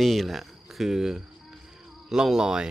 นี่แหละคือร่องรอย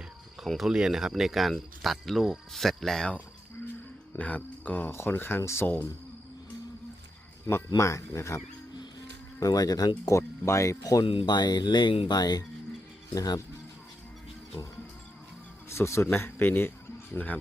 ของทุเรียนนะครับ ในการตัดลูกเสร็จแล้วนะครับ ก็ค่อนข้างโทรมมาก ๆนะครับ ไม่ว่าจะทั้งกดใบพ่นใบเร่งใบนะครับสุดๆไหมปีนี้นะครับ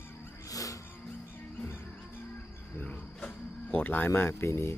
โหดร้ายมากปีนี้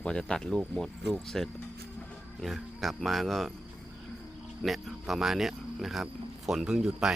กว่าจะตัดลูกหมดลูกเสร็จนะกลับมาก็ เนี่ยประมาณเนี้ยนะครับ ฝนเพิ่งหยุดไป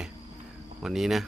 วันนี้นะ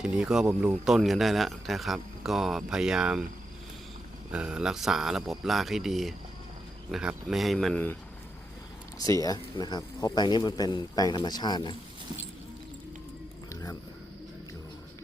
ทีนี้ก็บำรุงต้นกันได้แล้วนะครับ ก็พยายามรักษาระบบรากให้ดีนะครับ ไม่ให้มันเสียนะครับ เพราะแปลงนี้มันเป็นแปลงธรรมชาตินะนะครับดู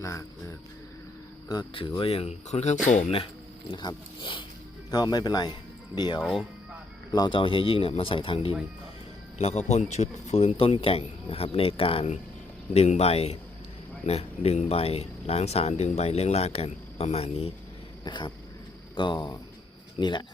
รากนะก็ถือว่ายังค่อนข้างโสมนะนะครับ ก็ไม่เป็นไร เดี๋ยวเราจะเอาเฮยิ่งเนี่ยมาใส่ทางดิน แล้วก็พ่นชุดฟื้นต้นแก่งนะครับ ในการดึงใบนะดึงใบล้างสารดึงใบเลี้ยงรากกันประมาณนี้นะครับ ก็นี่แหละ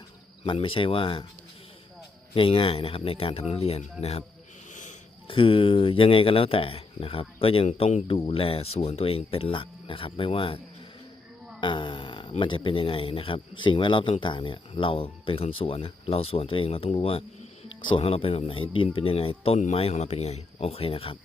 มันไม่ใช่ว่าง่ายๆนะครับในการทำทุเรียนนะครับ คือยังไงก็แล้วแต่นะครับ ก็ยังต้องดูแลสวนตัวเองเป็นหลักนะครับ ไม่ว่าอ่ามันจะเป็นยังไงนะครับ สิ่งแวดล้อมต่างๆเนี่ยเราเป็นคนสวนนะเราสวนตัวเองเราต้องรู้ว่า สวนของเราเป็นแบบไหน ดินเป็นยังไง ต้นไม้ของเราเป็นยังไง โอเคนะครับ